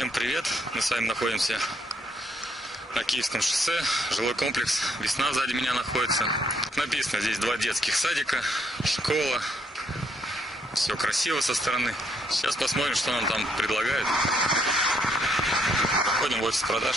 Всем привет! Мы с вами находимся на Киевском шоссе, жилой комплекс «Весна» сзади меня находится. Написано здесь два детских садика, школа. Все красиво со стороны. Сейчас посмотрим, что нам там предлагают. Ходим в офис продаж.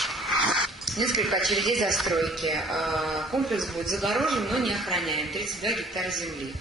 Несколько очередей застройки. Э, Комплекс будет загорожен, но не охраняем. 32 гектара земли.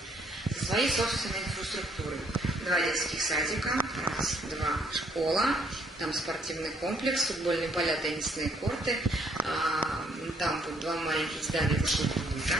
Со своей собственной инфраструктурой. Два детских садика, раз, два, школа, там спортивный комплекс, футбольные поля, теннисные корты. А, Там будут два маленьких здания высшего кредита.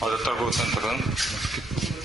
А это торговый центр, да?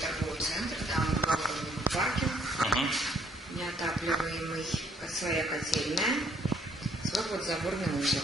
Торговый центр, там паркинг, Угу. неотапливаемый, своя котельная, свой подзаборный узел.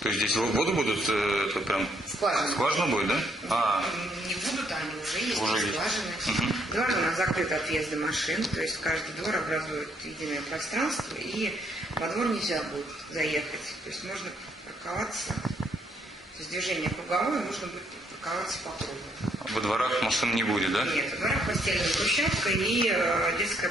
То есть здесь воду будут, э, это прям Скважина. скважина будет, да? А, Не будут, они уже есть, Уже скважины. Двор у нас закрыт от въезда машин, то есть каждый двор образует единое пространство, и во двор нельзя будет заехать. То есть можно парковаться, то есть движение круговое, можно будет парковаться по кругу. во дворах машин не будет, да? Нет, во дворах постельная площадка и э, детская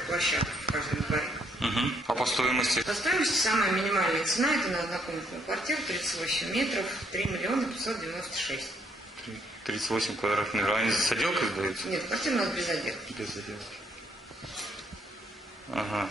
площадка в каждом дворе. Угу. А по стоимости? По стоимости самая минимальная цена это на однокомнатную квартиру 38 метров 3 миллиона 596. 38 квадратных метров. А они с отделкой сдаются? Нет, квартира у нас без отделки. Без отделки. Ага.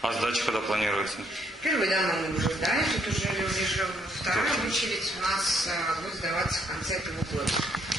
А сдача когда планируется? Первый дома мы уже сдали, тут уже живут. Вторая очередь у нас а, будет сдаваться в конце этого года.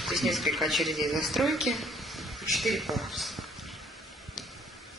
То есть несколько очередей застройки, четыре корпуса.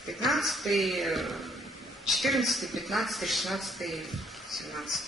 15, э, 14, 15, 16, 17.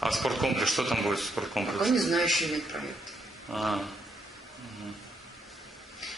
А спорткомплекс, что там будет в Пока спорткомплексе? не знаю, еще нет проекта. А,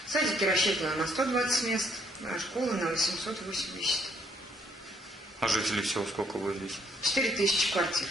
Садики рассчитаны на 120 мест, а школы на 880. а жителей всего сколько будет здесь? 4 тысячи квартир.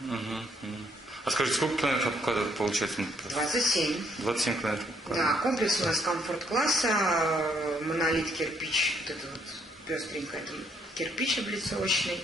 Мгм, мгм. А скажите, сколько километров МКАДа получается? 27. 27 километров. Да, комплекс у нас комфорт-класса, э, монолит кирпич, вот это вот пестренькое, это кирпич облицовочный,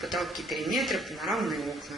потолки 3 метра, панорамные окна.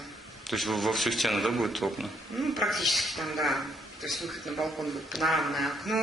То есть во, всю стену, да, будет окна? Ну, практически там, да. То есть выход на балкон будет панорамное окно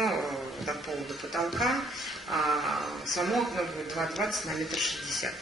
э, от пола до потолка, а само окно будет 2,20 на метр шестьдесят.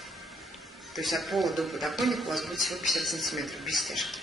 То есть от пола до подоконника у вас будет всего 50 сантиметров, без стяжки.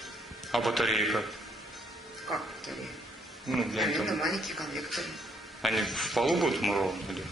А батареи как? Как батарея? Ну, Наверное, там- маленькие конвекторы. Они в полу будут мурованы или?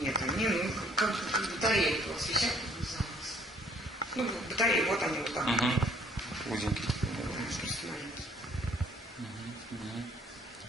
Нет, они, ну, как, как батареи вас висят. Ну, батареи, вот они вот так. Угу. Узенький. Просто маленькие.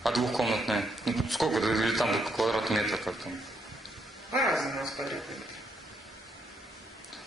А двухкомнатная? Ну, сколько? Или там до квадратного метра как там? По-разному у нас квадратный метр.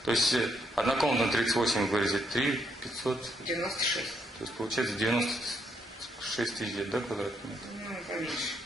То есть э, однокомнатная 38, вы говорите, 3 500, 96. то есть получается 96 тысяч, да, квадратный метр? Ну, поменьше.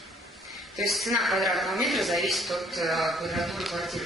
То есть цена квадратного метра зависит от э, квадратуры квартиры.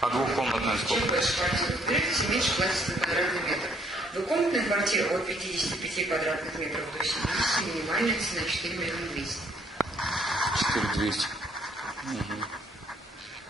А двухкомнатная Чем сколько? больше квартира берете, тем меньше платите за квадратный метр. Двухкомнатная квартира от 55 квадратных метров до 70, минимальная цена 4 миллиона 200. 4200. Угу.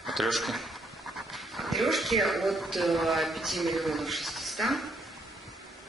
А трешки? Трешки от э, 5 миллионов 600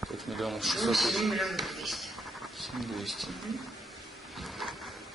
5 миллионов до 600 тысяч. 7 миллионов 200. 7200.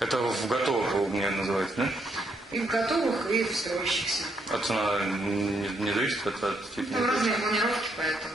Это в готовых вы у меня называете, да? И в готовых, и в строящихся. А цена не, не зависит от, от степени? Там разные планировки, поэтому...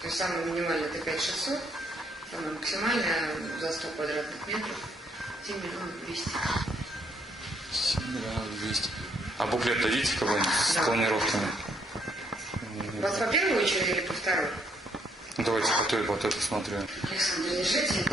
То есть самая минимальная это 5600, самая максимальная за 100 квадратных метров 7 миллионов 200. 7 миллионов 200. А буклет дадите какой-нибудь с Да. планировками? Вас по первой очереди или по второй? Ну, Давайте по той, по той посмотрю. Александр, лежите.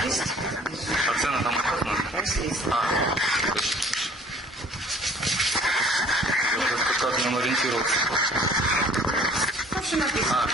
Здесь. А цена там указана? А, точно. Как, как нам ориентироваться? Ну, все написано.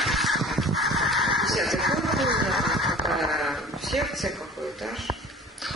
Десятый корпус, да, какая секция, какой этаж.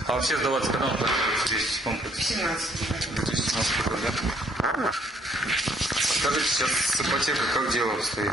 А вообще сдаваться когда он планируется весь комплекс? 17 году. 2017 год, да? Скажите, сейчас с ипотекой как дело обстоит?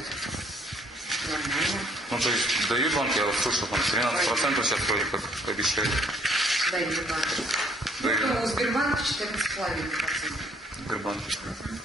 Ну, то есть дают банки, я вот слышал, там 13% сейчас вроде как обещали. Да, и Сбербанк. Да, и- Ну, у Сбербанка 14,5%. Сбербанк.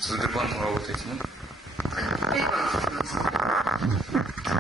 С Сбербанком работаете, ну? Пять банков у нас.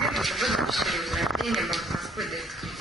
Это уже было 4 возрождения, Банк Москвы дает кредит.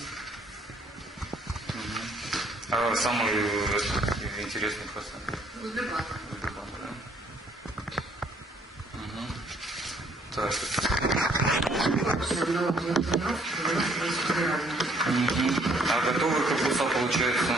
А самый, э, интересный фасад. Возле банка. Выдуман, да? Мгм. Так, Корпус одного планировки, есть федеральный. Мгм. А готовые корпуса получается?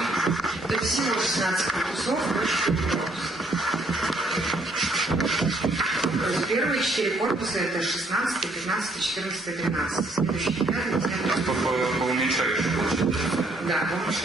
Это всего 16 корпусов, но 4 корпуса. То есть первые 4 корпуса это 16, 15, 14, 13. Следующие 15 По, по, по получается. Да, помощь.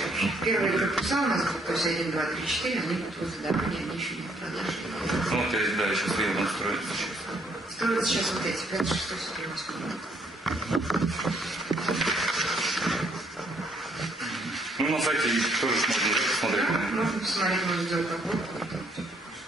Первые корпуса у нас то есть 1, 2, 3, 4, они будут возле дороги, они еще не в продаже. Ну, вот я, да, сейчас он строится сейчас. Строятся сейчас вот эти, 5, 6, 7, 8. Ну, на сайте их тоже. Да, наверное. можно посмотреть, можно сделать работу. потом.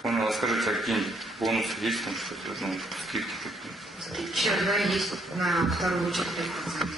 Понял, а скажите, а какие-нибудь бонусы есть там что-то, ну, скидки какие Скидки да, есть на вторую очередь 5%.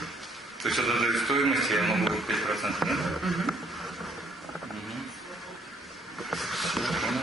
То есть от этой стоимости я могу 5%, да? Всё, понял.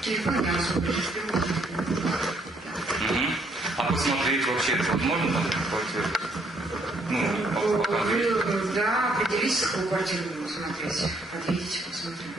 Телефон я особо не успела. Мгм. А посмотреть вообще это можно там квартиру? Ну. Вы, да, определитесь, какую квартиру будем смотреть. Подъедете, посмотрим.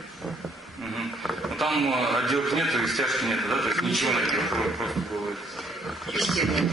Мгм. Ну там э, отделки нет, и стяжки нет, да? То есть ничего нет, про- просто было. И стены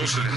послушали,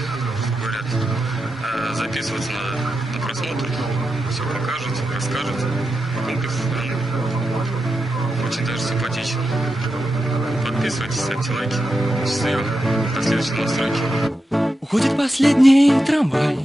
говорят, э, записываться надо на просмотр, все покажут, расскажут. Комплекс очень даже симпатичен. Подписывайтесь, ставьте лайки. Счастливо. До следующей настройки. Уходит последний трамвай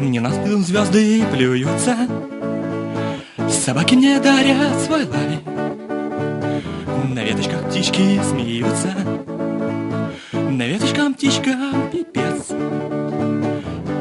Мне на спину звезды плюются Собаки мне дарят свой лай На веточках птички смеются На веточкам птичкам пипец.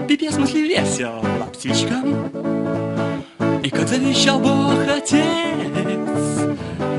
Пипец в смысле весел птичкам. И как завещал Бог Отец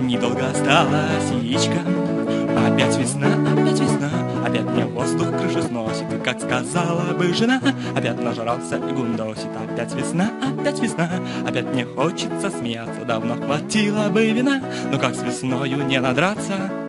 Недолго осталось яичкам Опять весна, опять весна Опять мне воздух крышу сносит. Как сказала бы жена Опять нажрался и гундосит. Опять весна, опять весна Опять мне хочется смеяться. Давно хватило бы вина Но как с весною не надраться